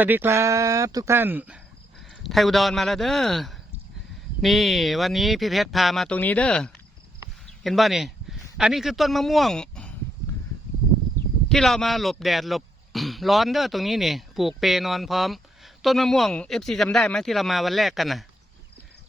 วัสดีครับทุกท่าน ไทยอุดรมาแล้วเด้อ นี่วันนี้พี่เพชรพามาตรงนี้เด้อ เห็นบ่นี่ อันนี้คือต้นมะม่วง ที่เรามาหลบแดดหลบร้อนเด้อตรงนี้นี่ ปลูกเปนอนพร้อม ต้นมะม่วงเอฟซีจำได้ไหมที่เรามาวันแรกกันน่ะ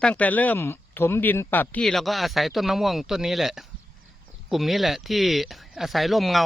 ตั้งแต่เริ่มถมดินปรับที่เราก็อาศัยต้นมะม่วงต้นนี้แหละ กลุ่มนี้แหละที่อาศัยร่มเงา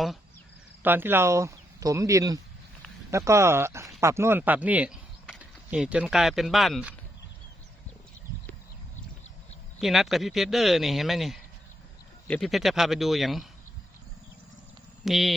ตอนที่เราถมดิน แล้วก็ปรับโน่นปรับนี่นี่จนกลายเป็นบ้านพี่นัดกับพี่เพชรเดอร์นี่เห็นไหมนี่ เดี๋ยวพี่เพชรจะพาไปดูอย่าง นี่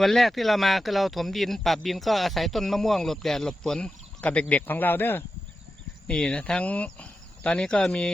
วันแรกที่เรามาคือเราถมดิน ปรับดินก็อาศัยต้นมะม่วงหลบแดดหลบฝนกับเด็กๆของเราเด้อนี่นะทั้งตอนนี้ก็มี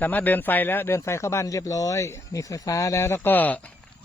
สามารถเดินไฟแล้วเดินไฟเข้าบ้านเรียบร้อย มีไฟฟ้าแล้วแล้วก็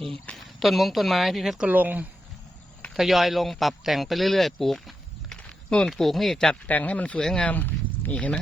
นี่ต้นมงต้นไม้พี่เพชรก็ลง ทยอยลงปรับแต่งไปเรื่อยๆปลูกนู่นปลูกนี่จัดแต่งให้มันสวยงาม นี่เห็นไหม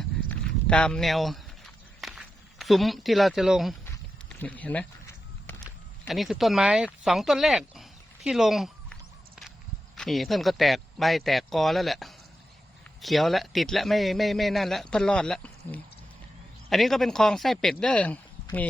ตามแนวซุ้มที่เราจะลงนี่เห็นไหมอันนี้คือต้นไม้สองต้นแรกที่ลง นี่เพื่อนก็แตกใบแตกกอแล้วแหละ เขียวแล้วติดแล้วไม่ไม่ไม่นั่นแล้วเพื่อนรอดแล้วอันนี้ก็เป็นคลองไส้เป็ดเด้อนี่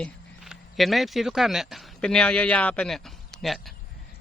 เห็นไหมซีทุกท่านเนี่ยเป็นแนวยาวๆไปเนี่ย เนี่ย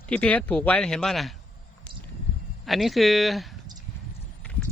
ที่พีเอสผูกไว้เห็นป่ะนะ อันนี้คือ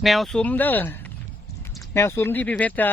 แนวซุ้มเด้อแนวซุ้มที่พี่เพชรจะ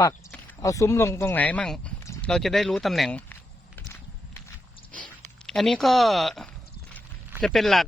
ปักเอาซุ้มลงตรงไหนมั่ง เราจะได้รู้ตำแหน่ง อันนี้ก็จะเป็นหลัก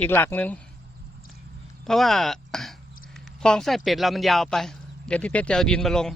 อีกหลักหนึ่งเพราะว่าคลองไส้เป็ดเรามันยาวไป เดี๋ยวพี่เพชรจะเอาดินมาลง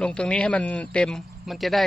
ลงตรงนี้ให้มันเต็มมันจะได้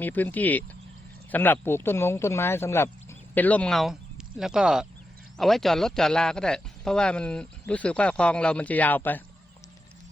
มีพื้นที่สำหรับปลูกต้นมงต้นไม้สำหรับเป็นร่มเงา แล้วก็ เอาไว้จอดรถจอดลาก็ได้ เพราะว่ามันรู้สึกว่าคลองเรามันจะยาวไป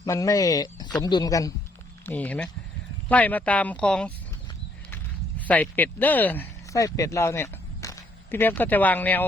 มันไม่สมดุลกัน นี่เห็นไหมไล่มาตามคลองใส่เป็ดเด้อไส้เป็ดเราเนี่ย พี่เพชรก็จะวางแนว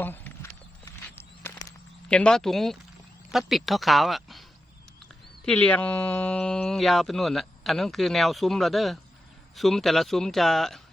เห็นบ่ถุงพลาสติกขาวๆอะ ที่เรียงยาวไปนู่นอะ อันนั้นคือแนวซุ้มเราเด้อซุ้มแต่ละซุ้มจะ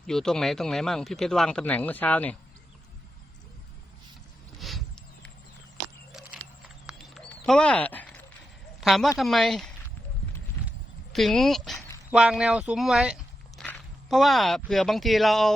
อยู่ตรงไหนตรงไหนมั่งพี่เพชรวางตำแหน่งเมื่อเช้าเนี่ย เพราะว่าถามว่าทำไม ถึงวางแนวซุ้มไว้ เพราะว่าเผื่อบางทีเราเอา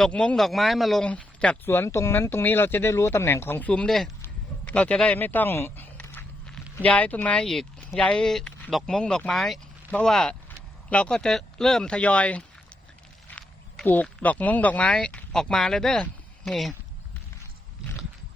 ดอกมงดอกไม้มาลงจัดสวนตรงนั้นตรงนี้เราจะได้รู้ตำแหน่งของซุ้มด้วย เราจะได้ไม่ต้องย้ายต้นไม้อีก ย้ายดอกมงดอกไม้ เพราะว่าเราก็จะเริ่มทยอย ปลูกดอกมงดอกไม้ออกมาเลยเด้อนี่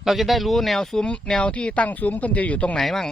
เราจะได้รู้แนวซุ้ม แนวที่ตั้งซุ้มเพิ่นจะอยู่ตรงไหนมั่ง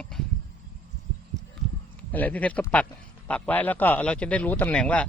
อะไรพี่เพชรก็ปักปักไว้แล้วก็เราจะได้รู้ตำแหน่งว่า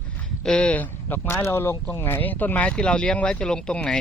เออ ดอกไม้เราลงตรงไหน ต้นไม้ที่เราเลี้ยงไว้จะลงตรงไหน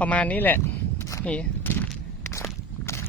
ประมาณนี้แหละ นี่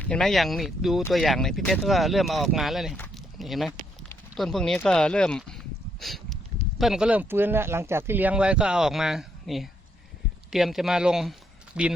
เห็นไหมอย่างนี่ดูตัวอย่างเนี่ยพี่เพชรก็เริ่มเอาออกมาแล้วนี่นี่เห็นไหมต้นพวกนี้ก็เริ่มต้นก็เริ่มฟื้นแล้วหลังจากที่เลี้ยงไว้ก็เอาออกมา นี่ เตรียมจะมาลงดิน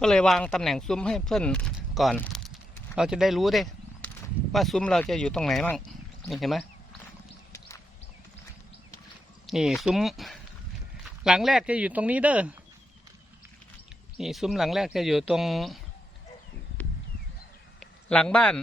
ก็เลยวางตำแหน่งซุ้มให้เพื่อนก่อน เราจะได้รู้ได้ว่าซุ้มเราจะอยู่ตรงไหนบ้างนี่เห็นไหมนี่ซุ้มหลังแรกจะอยู่ตรงนี้เด้อนี่ซุ้มหลังแรกจะอยู่ตรง หลังบ้าน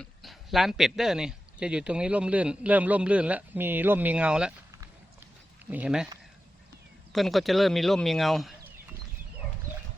ร้านเป็ดเด้อนี่ จะอยู่ตรงนี้ร่มรื่น เริ่มร่มรื่นแล้วมีร่มมีเงาแล้วนี่เห็นไหมเพื่อนก็จะเริ่มมีร่มมีเงา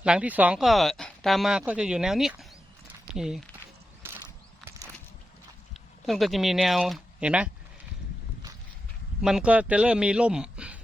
หลังที่สองก็ตามมาก็จะอยู่แนวนี้นี่เพื่อนก็จะมีแนวเห็นไหมมันก็จะเริ่มมีร่ม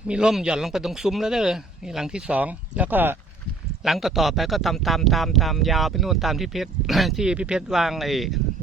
มีร่มหย่อนลงไปตรงซุ้มแล้วเด้อนี่หลังที่สองแล้วก็หลังต่อๆไปก็ตามตามตามตามยาวไปนู่นตามที่เพชรที่พี่เพชรวางไอ้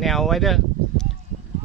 แนวไว้เด้อ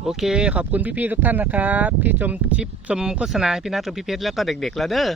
โอเค ขอบคุณพี่ๆทุกท่านนะครับที่ชมคลิปชมโฆษณาให้พี่นัทกับพี่เพชรแล้วก็เด็กๆแล้วเด้อ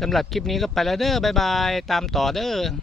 สำหรับคลิปนี้ก็ไปแล้วเด้อบายบาย ตามต่อเด้อ